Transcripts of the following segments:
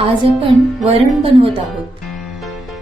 आज आपण वरण बनवत आहोत.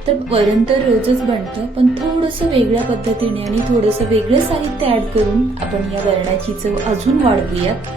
तर वरण तर रोजच बनतं पण थोडंसं वेगळ्या पद्धतीने आणि थोडंसं वेगळं साहित्य ऍड करून आपण या वरणाची चव अजून वाढवूयात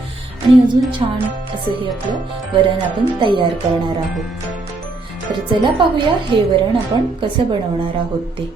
आणि अजून छान असं हे आपलं वरण आपण तयार करणार आहोत. तर चला पाहूया हे वरण आपण कसं बनवणार आहोत ते.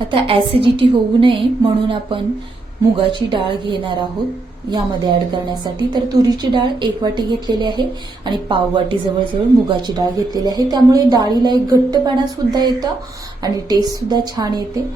आता ऍसिडिटी होऊ नये म्हणून आपण मुगाची डाळ घेणार आहोत. यामध्ये ऍड करण्यासाठी तर तुरीची डाळ एक वाटी घेतलेली आहे आणि पाव वाटी जवळजवळ मुगाची डाळ घेतलेली आहे. त्यामुळे डाळीला एक घट्टपणा सुद्धा येतं आणि टेस्ट सुद्धा छान येते.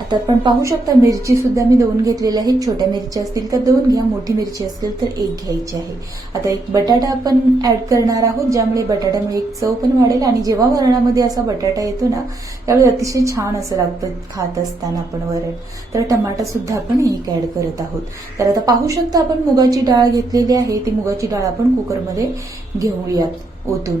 आता आपण पाहू शकता मिरची सुद्धा मी दोन घेतलेल्या आहेत. छोट्या मिरच्या असतील तर दोन घ्या मोठी मिरची असतील तर एक घ्यायची आहे. आता एक बटाटा आपण ऍड करणार आहोत ज्यामुळे बटाट्यामुळे एक चव पण वाढेल आणि जेव्हा वरणामध्ये असा बटाटा येतो ना त्यावेळी अतिशय छान असं लागतं खात असताना आपण वरण. तर टमाटा सुद्धा आपण एक ऍड करत आहोत. तर आता पाहू शकता आपण मुगाची डाळ घेतलेली आहे ती मुगाची डाळ आपण कुकरमध्ये घेऊयात ओतून.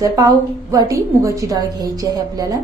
तर पाव वाटी मुगाची डाळ घ्यायची आहे आपल्याला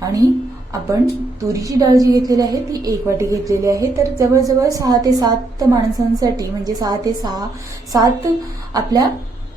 आणि आपण तुरीची डाळ जी घेतलेली आहे ती एक वाटी घेतलेली आहे. तर जवळजवळ सहा ते सात माणसांसाठी म्हणजे सहा ते सहा सात आपल्या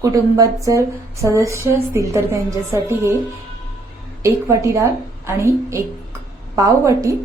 कुटुंबात जर सदस्य असतील तर त्यांच्यासाठी हे एक वाटी डाळ आणि एक पाव वाटी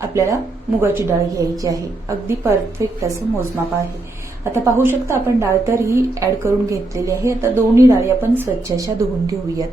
आपल्याला मुगाची डाळ घ्यायची आहे. अगदी परफेक्ट असं मोजमाप आहे. आता पाहू शकता आपण डाळ तर ही ऍड करून घेतलेली आहे. आता दोन्ही डाळी आपण स्वच्छ अशा धुवून घेऊयात.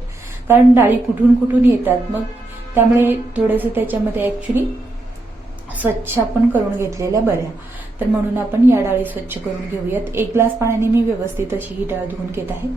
कारण डाळी कुठून कुठून येतात मग त्यामुळे थोडंसं त्याच्यामध्ये ऍक्च्युली स्वच्छ आपण करून घेतलेल्या बऱ्या. तर म्हणून आपण या डाळी स्वच्छ करून घेऊयात. एक ग्लास पाण्याने मी व्यवस्थित अशी ही डाळ धुवून घेत आहे.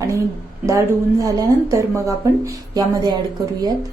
आणि डाळ धुवून झाल्यानंतर मग आपण यामध्ये ऍड करूयात.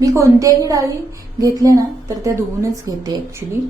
मी कोणत्याही डाळी घेतल्या ना तर त्या धुवूनच घेते ऍक्च्युली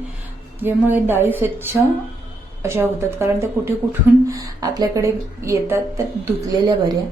ज्यामुळे डाळी स्वच्छ अशा होतात. कारण त्या कुठे कुठून आपल्याकडे येतात तर धुतलेल्या बऱ्या.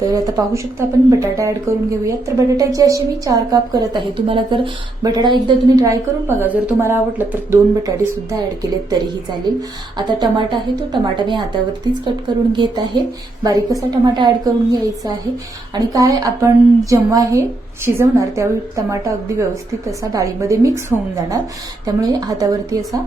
तर आता पाहू शकता आपण बटाटा ऍड करून घेऊयात. तर बटाट्याचे असे मी चार काप करत आहे. तुम्हाला जर बटाटा एकदा तुम्ही ट्राय करून बघा. जर तुम्हाला आवडलं तर दोन बटाटे सुद्धा ऍड केले तरीही चालेल. आता टमाटा आहे तो. टमाटा मी हातावरतीच कट करून घेत आहे. बारीक असा टमाटा ऍड करून घ्यायचा आहे. आणि काय आपण जेव्हा हे शिजवणार त्यावेळी टमाटा अगदी व्यवस्थित असा डाळीमध्ये मिक्स होऊन जाणार. त्यामुळे हातावरती असा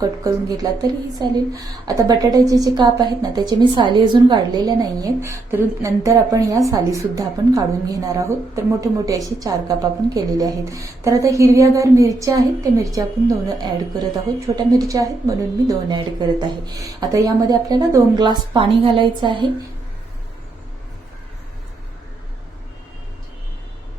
कट करून घेतला तरीही चालेल. आता बटाट्याचे जे काप आहेत ना त्याचे मी साली अजून काढलेल्या नाही आहेत तर नंतर आपण या साली सुद्धा आपण काढून घेणार आहोत. तर मोठे मोठे असे चार काप आपण केलेले आहेत. तर आता हिरव्यागार मिरच्या आहेत. त्या मिरच्या आपण दोन ऍड करत आहोत. छोट्या मिरच्या आहेत म्हणून मी दोन ऍड करत आहे. आता यामध्ये आपल्याला दोन ग्लास पाणी घालायचं आहे.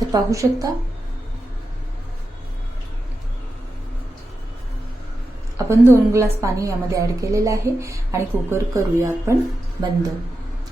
तर पाहू शकता. आपण दोन ग्लास पाणी यामध्ये ऍड केलेलं आहे आणि कुकर करूया आपण बंद.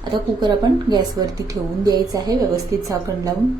आता कुकर आपण गॅसवरती ठेवून द्यायचं आहे. व्यवस्थित झाकण लावून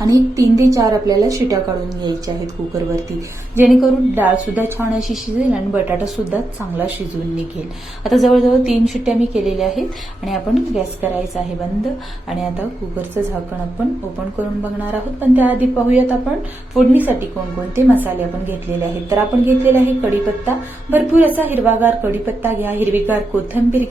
आणि तीन ते चार आपल्याला शिट्या काढून घ्यायच्या आहेत कुकरवरती. जेणेकरून डाळसुद्धा छान अशी शिजेल आणि बटाटासुद्धा चांगला शिजून निघेल. आता जवळजवळ तीन शिट्ट्या मी केलेल्या आहेत आणि आपण गॅस करायचा आहे बंद. आणि आता कुकरचं झाकण आपण ओपन करून बघणार आहोत. पण त्याआधी पाहूयात आपण फोडणीसाठी कोणकोणते मसाले आपण घेतलेले आहेत. तर आपण घेतलेला आहे कढीपत्ता. भरपूर असा हिरवागार कढीपत्ता घ्या हिरवीगार कोथंबीर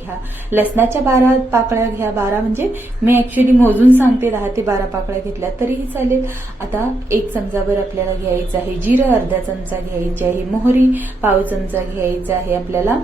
घ्या. लसणाच्या बारा पाकळ्या घ्या. बारा म्हणजे मी ऍक्च्युली मोजून सांगते दहा ते बारा पाकळ्या घेतल्या तरीही चालेल. आता एक चमचाभर आपल्याला घ्यायचं आहे. जिरं अर्धा चमचा घ्यायची आहे. मोहरी पाव चमचा घ्यायचा आहे आपल्याला.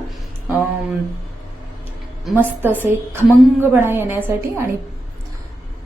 मस्त असे खमंगपणा येण्यासाठी आणि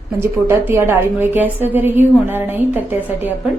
म्हणजे पोटात या डाळीमुळे गॅस वगैरेही होणार नाही तर त्यासाठी आपण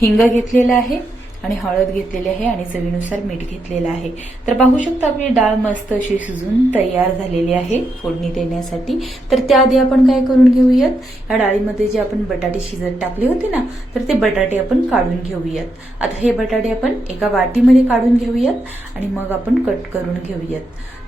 हिंग घेतलेला आहे. आणि हळद घेतलेली आहे आणि चवीनुसार मीठ घेतलेलं आहे. तर पाहू शकता आपली डाळ मस्त अशी शिजून तयार झालेली आहे फोडणी देण्यासाठी. तर त्याआधी आपण काय करून घेऊयात? या डाळीमध्ये जे आपण बटाटे शिजत टाकले होते ना तर ते बटाटे आपण काढून घेऊयात. आता हे बटाटे आपण एका वाटीमध्ये काढून घेऊयात आणि मग आपण कट करून घेऊयात.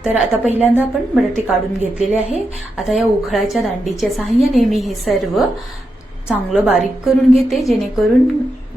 तर आता पहिल्यांदा आपण बटाटे काढून घेतलेले आहे. आता या उखळाच्या दांडीच्या सहाय्याने मी हे सर्व चांगलं बारीक करून घेते जेणेकरून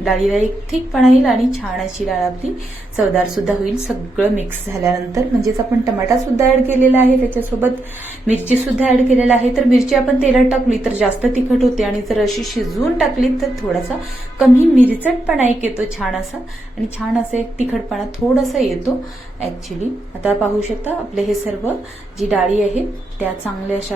डाळीला एक थिकपणा येईल आणि छान अशी डाळ आपली चवदार सुद्धा होईल. सगळं मिक्स झाल्यानंतर म्हणजेच आपण टमाटा सुद्धा ऍड केलेला आहे. त्याच्यासोबत मिरची सुद्धा ऍड केलेला आहे. तर मिरची आपण तेलात टाकली तर जास्त तिखट होते आणि जर अशी शिजवून टाकली तर थोडासा कमी मिरचटपणा एक येतो छान असा. आणि छान असा एक तिखटपणा थोडासा येतो. ऍक्च्युली आता पाहू शकता आपले हे सर्व जी डाळी आहेत त्या चांगल्या अशा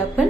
आपण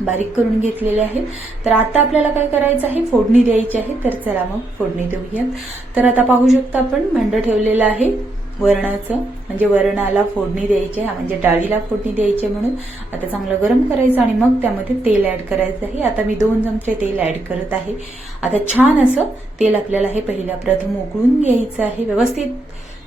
बारीक करून घेतलेले आहेत. तर आता आपल्याला काय करायचं आहे? फोडणी द्यायची आहे. तर चला मग फोडणी देऊयात. तर आता पाहू शकता आपण भांडं ठेवलेलं आहे. वरणाचं म्हणजे वरणाला फोडणी द्यायची आहे म्हणजे डाळीला फोडणी द्यायची आहे म्हणून. आता चांगलं गरम करायचं आणि मग त्यामध्ये तेल ऍड करायचं आहे. आता मी दोन चमचे तेल ऍड करत आहे. आता छान असं तेल आपल्याला हे पहिल्या प्रथम उकळून घ्यायचं आहे. व्यवस्थित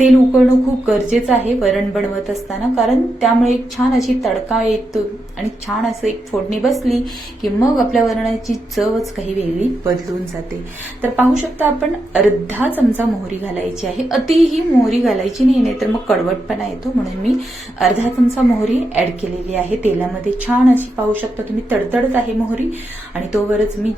तेल उकळणं खूप गरजेचं आहे वरण बनवत असताना कारण त्यामुळे एक छान अशी तडका येतो आणि छान असं एक फोडणी बसली की मग आपल्या वरणाची चवच काही वेगळी बदलून जाते. तर पाहू शकता आपण अर्धा चमचा मोहरी घालायची आहे. अतिही मोहरी घालायची नाही नाही तर मग कडवटपणा येतो. म्हणून मी अर्धा चमचा मोहरी ऍड केलेली आहे. तेलामध्ये छान अशी पाहू शकता तुम्ही तडतडत आहे मोहरी. आणि तोवरच मी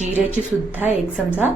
जिऱ्याची सुद्धा एक चमचा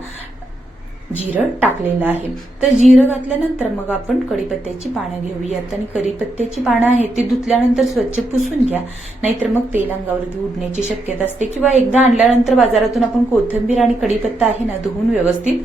जिरं टाकलेलं आहे. तर जिरं घातल्यानंतर मग आपण कढीपत्त्याची पानं घेऊयात. आणि कढीपत्त्याची पानं आहेत ती धुतल्यानंतर स्वच्छ पुसून घ्या. नाहीतर मग तेल अंगावरती उडण्याची शक्यता असते. किंवा एकदा आणल्यानंतर बाजारातून आपण कोथिंबीर आणि कढीपत्ता आहे ना धुवून व्यवस्थित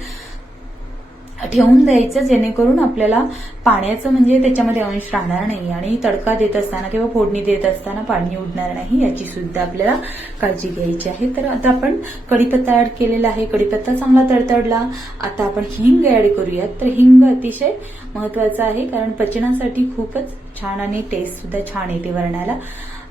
ठेवून द्यायचं जेणेकरून आपल्याला पाण्याचं म्हणजे त्याच्यामध्ये अंश राहणार नाही आणि तडका देत असताना किंवा फोडणी देत असताना पाणी उडणार नाही याची सुद्धा आपल्याला काळजी घ्यायची आहे. तर आता आपण कढीपत्ता ऍड केलेला आहे. कढीपत्ता चांगला तडतडला. आता आपण हिंग ऍड करूयात. तर हिंग अतिशय महत्वाचं आहे कारण पचनासाठी खूपच छान आणि टेस्ट सुद्धा छान येते वरणाला.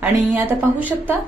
आणि आता पाहू शकता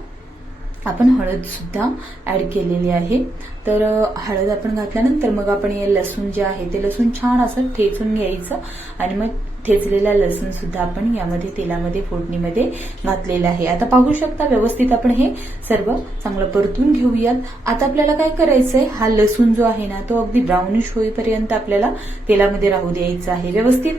आपण हळद सुद्धा ऍड केलेली आहे. तर हळद आपण घातल्यानंतर मग आपण हे लसूण जे आहे ते लसूण छान असं ठेचून घ्यायचं आणि मग ठेचलेला लसूण सुद्धा आपण यामध्ये तेलामध्ये फोडणीमध्ये घातलेलं आहे. आता पाहू शकता व्यवस्थित आपण हे सर्व चांगलं परतून घेऊयात. आता आपल्याला काय करायचंय? हा लसूण जो आहे ना तो अगदी ब्राउनिश होईपर्यंत आपल्याला तेलामध्ये राहू द्यायचा आहे. व्यवस्थित.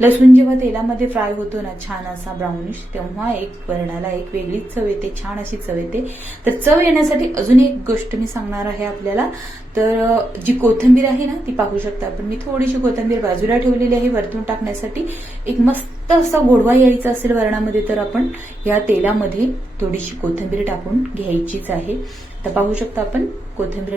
लसूण जेव्हा तेलामध्ये फ्राय होतो ना छान असा ब्राउनिश तेव्हा एक वर्णाला एक वेगळीच चव येते छान अशी चव येते. तर चव येण्यासाठी अजून एक गोष्ट मी सांगणार आहे आपल्याला. तर जी कोथिंबीर आहे ना ती पाहू शकता आपण. मी थोडीशी कोथिंबीर बाजूला ठेवलेली आहे वरतून टाकण्यासाठी. एक मस्त असा गोडवा यायचा असेल वरणामध्ये तर आपण या तेलामध्ये थोडीशी कोथिंबीर टाकून घ्यायचीच आहे. तर पाहू शकता आपण कोथिंबीर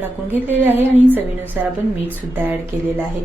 टाकून घेतलेली आहे आणि चवीनुसार आपण मीठ सुद्धा ऍड केलेलं आहे.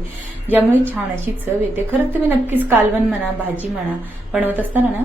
ज्यामुळे छान अशी चव येते. खरंच तुम्ही नक्कीच कालवण म्हणा भाजी म्हणा बनवत असताना ना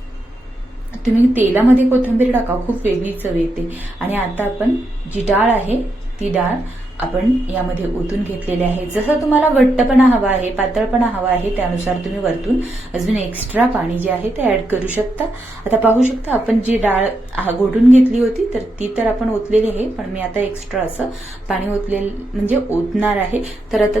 तुम्ही तेलामध्ये कोथिंबीर टाका खूप वेगळी चव येते. आणि आता आपण जी डाळ आहे ती डाळ आपण यामध्ये ओतून घेतलेली आहे. जसं तुम्हाला घट्टपणा हवा आहे पातळपणा हवा आहे त्यानुसार तुम्ही वरतून अजून एक्स्ट्रा पाणी जे आहे ते ऍड करू शकता. आता पाहू शकता आपण जी डाळ घोटून घेतली होती तर ती तर आपण ओतलेली आहे पण मी आता एक्स्ट्रा असं पाणी ओतले म्हणजे ओतणार आहे. तर आता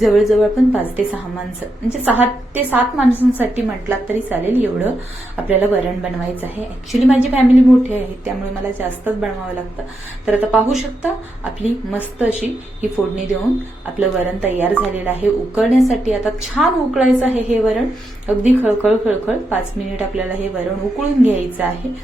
जवळजवळ आपण पाच ते सहा माणसं म्हणजे सहा ते सात माणसांसाठी म्हटलात तरी चालेल एवढं आपल्याला वरण बनवायचं आहे. ऍक्च्युली माझी फॅमिली मोठी आहे त्यामुळे मला जास्तच बनवावं लागतं. तर आता पाहू शकता आपली मस्त अशी ही फोडणी देऊन आपलं वरण तयार झालेलं आहे. उकळण्यासाठी आता छान उकळायचं आहे हे वरण. अगदी खळखळ खळखळ पाच मिनिट आपल्याला हे वरण उकळून घ्यायचं आहे.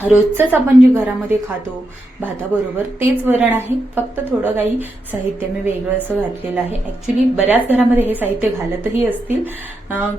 रोजचंच आपण जे घरामध्ये खातो भाताबरोबर तेच वरण आहे. फक्त थोडं काही साहित्य मी वेगळं असं घातलेलं आहे. ऍक्च्युली बऱ्याच घरामध्ये हे साहित्य घालतही असतील.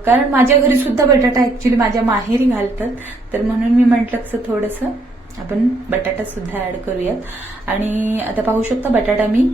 कारण माझ्या घरी सुद्धा बटाटा ऍक्च्युली माझ्या माहेरी घालतात. तर म्हणून मी म्हटलं कसं थोडंसं आपण बटाटा सुद्धा ऍड करूयात. आणि आता पाहू शकता बटाटा मी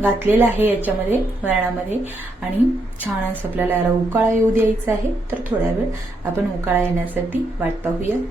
घातलेला आहे याच्यामध्ये वरणामध्ये. आणि छान असं आपल्याला याला उकाळा येऊ द्यायचा आहे. तर थोड्या वेळ आपण उकाळा येण्यासाठी वाट पाहूयात.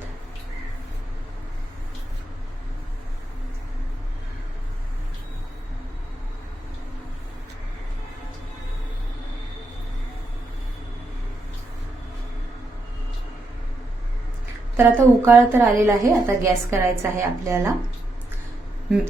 तर आता उकाळा तर आलेला आहे आता गॅस करायचा आहे आपल्याला.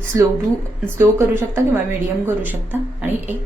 स्लो टू स्लो करू शकता किंवा मिडियम करू शकता. आणि एक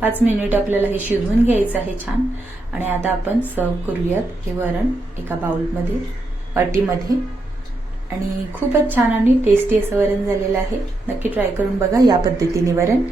पाच मिनिट आपल्याला हे शिजवून घ्यायचं आहे छान. आणि आता आपण सर्व करूयात हे वरण एका बाउलमध्ये वाटीमध्ये. आणि खूपच छान आणि टेस्टी असं वरण झालेलं आहे. नक्की ट्राय करून बघा या पद्धतीने वरण.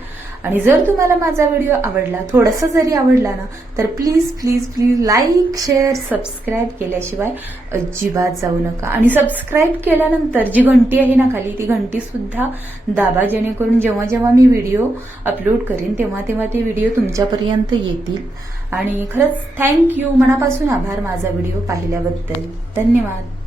आणि जर तुम्हाला माझा व्हिडिओ आवडला थोडासा जरी आवडला ना तर please please please like share subscribe केल्याशिवाय अजिबात जाऊ नका. आणि सबस्क्राईब केल्यानंतर जी घंटी आहे ना खाली ती घंटी सुद्धा दाबा जेणेकरून जेव्हा जेव्हा मी व्हिडिओ अपलोड करेन तेव्हा तेव्हा ते व्हिडिओ तुमच्यापर्यंत येतील. आणि खरंच थँक्यू मनापासून आभार माझा व्हिडिओ पाहिल्याबद्दल. धन्यवाद.